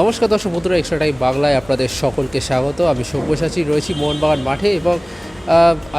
নমস্কার দর্শক বন্ধুরা এক্সট্রা টাইম বাংলায় আপনাদের সকলকে স্বাগত। আমি সব্যসাচী, রয়েছি মোহনবাগান মাঠে এবং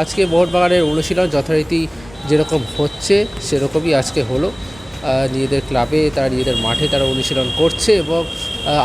আজকে মোহনবাগানের অনুশীলন যথারীতি যেরকম হচ্ছে, সেরকমই আজকে হলো। নিজেদের ক্লাবে তারা, নিজেদের মাঠে তারা অনুশীলন করছে এবং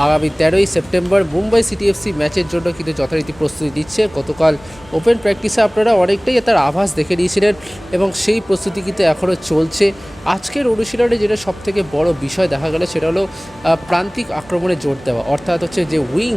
আগামী তেরোই সেপ্টেম্বর মুম্বাই সিটিএফসি ম্যাচের জন্য কিন্তু যথারীতি প্রস্তুতি দিচ্ছে গতকাল ওপেন প্র্যাকটিসে আপনারা অনেকটাই তার আভাস দেখে নিয়েছিলেন এবং সেই প্রস্তুতি কিন্তু এখনও চলছে। আজকের অনুশীলনে যেটা সব থেকে বড় বিষয় দেখা গেল সেটা হলো প্রান্তিক আক্রমণে জোর দেওয়া। অর্থাৎ হচ্ছে যে উইং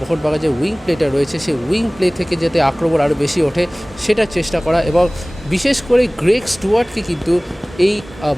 মোহনবাগান যে উইং প্লেটা রয়েছে, সেই উইং প্লে থেকে যাতে আক্রমণ আরও বেশি ওঠে সেটা চেষ্টা করা এবং বিশেষ করে গ্রেক স্টুয়ার্টকে কিন্তু এই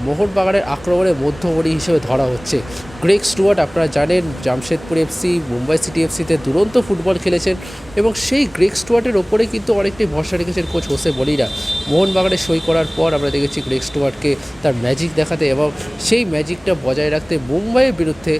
মোহনবাগানের আক্রমণের মধ্যমণি হিসেবে ধরা হচ্ছে। গ্রেক স্টুয়ার্ট, আপনারা জানেন, জামশেদপুর এফসি মুম্বাই সিটি এফসিতে দুরন্ত ফুটবল খেলেছেন এবং সেই গ্রেক স্টুয়ার্টের ওপরে কিন্তু অনেকটাই ভরসা রেখেছেন কোচ হোসে বলিরা মোহনবাগানে সই করার পর আমরা দেখেছি গ্রেক স্টুয়ার্টকে তার ম্যাজিক দেখাতে এবং সেই ম্যাজিকটা বজায় রাখতে মুম্বাইয়ের বিরুদ্ধে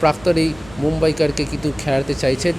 প্রাক্তন এই মুম্বাইকারকে কিন্তু খেলাতে চাইছেন।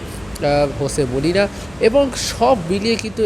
হোসে বলিরা এবং সব মিলিয়ে কিন্তু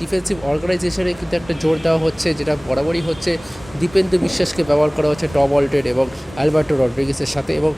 ডিফেন্সিভ অর্গানাইজেশনে কিন্তু একটা জোর দেওয়া হচ্ছে, যেটা বরাবরই হচ্ছে। দীপেন্দু বিশ্বাসকে ব্যবহার করা হচ্ছে টম অল্টেড এবং অ্যালবার্টো রড্রিগেসের সাথে এবং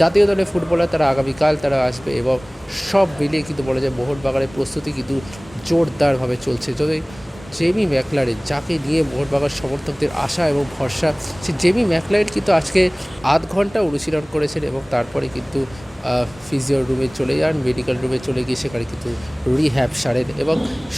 জাতীয় দলের ফুটবলার তারা আগামীকাল তারা আসবে এবং সব মিলিয়ে কিন্তু বলা যায় মোহনবাগানের প্রস্তুতি কিন্তু জোরদারভাবে চলছে। যদি জেমি ম্যাকলারে যাকে নিয়ে মোহনবাগান সমর্থকদের আশা এবং ভরসা সে জেমি ম্যাকলারের কিন্তু আজকে আধ ঘণ্টা অনুশীলন করেছেন এবং তারপরে কিন্তু ফিজিওর রুমে চলে যান মেডিকেল রুমে চলে গিয়ে সেখানে কিন্তু রিহ্যাব সারেন এবং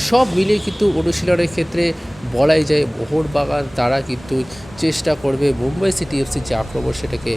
সব মিলিয়ে কিন্তু অনুশীলনের ক্ষেত্রে বলাই যায় মোহনবাগান তারা কিন্তু চেষ্টা করবে মুম্বাই সিটি এফসির যে আক্রমণ সেটাকে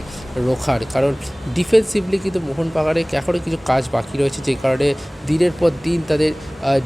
রোখার। কারণ ডিফেন্সিভলি কিন্তু মোহনবাগানে এখনও কিছু কাজ বাকি রয়েছে, যে কারণে দিনের পর দিন তাদের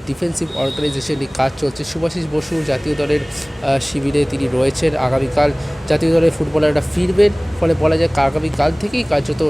ডিফেন্সিভ অর্গানাইজেশন কাজ চলছে। সুভাষিস বসু জাতীয় দলের শিবিরে তিনি রয়েছেন। আগামীকাল জাতীয় দলের ফুটবলাররা ফিরবেন। ফলে বলা যায় আগামীকাল থেকেই কার্যত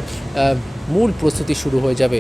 মূল প্রস্তুতি শুরু হয়ে যাবে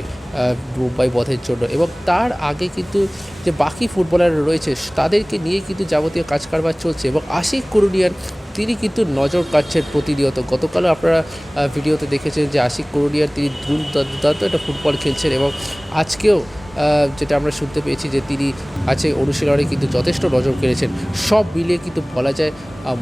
মুম্বাই বধের জন্য। এবং তার আগে কিন্তু যে বাকি ফুটবলাররা রয়েছে, তাদেরকে নিয়ে কিন্তু যাবতীয় কাজ কারবার চলছে। এবং আশিক করুনিয়ার, তিনি কিন্তু নজর কাটছেন প্রতিনিয়ত। গতকালও আপনারা ভিডিওতে দেখেছেন যে আশিক করুনিয়ার তিনি দুর্দান্ত একটা ফুটবল খেলছেন এবং আজকেও যেটা আমরা শুনতে পেয়েছি যে তিনি আছে অনুশীলনে কিন্তু যথেষ্ট নজর কেড়েছেন। সব মিলিয়ে কিন্তু বলা যায়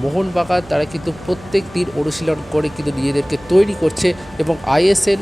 মোহনবাগান তারা কিন্তু প্রত্যেক দিন অনুশীলন করে কিন্তু নিজেদেরকে তৈরি করছে এবং আইএসএল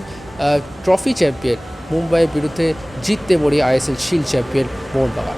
ট্রফি চ্যাম্পিয়ন মুম্বাইয়ের বিরুদ্ধে জিততে মরি ISL shield champion Mohun Bagan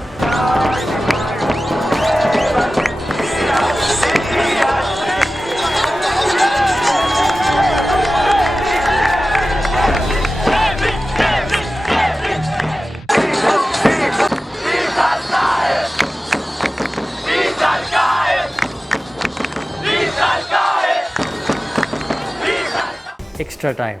extra time.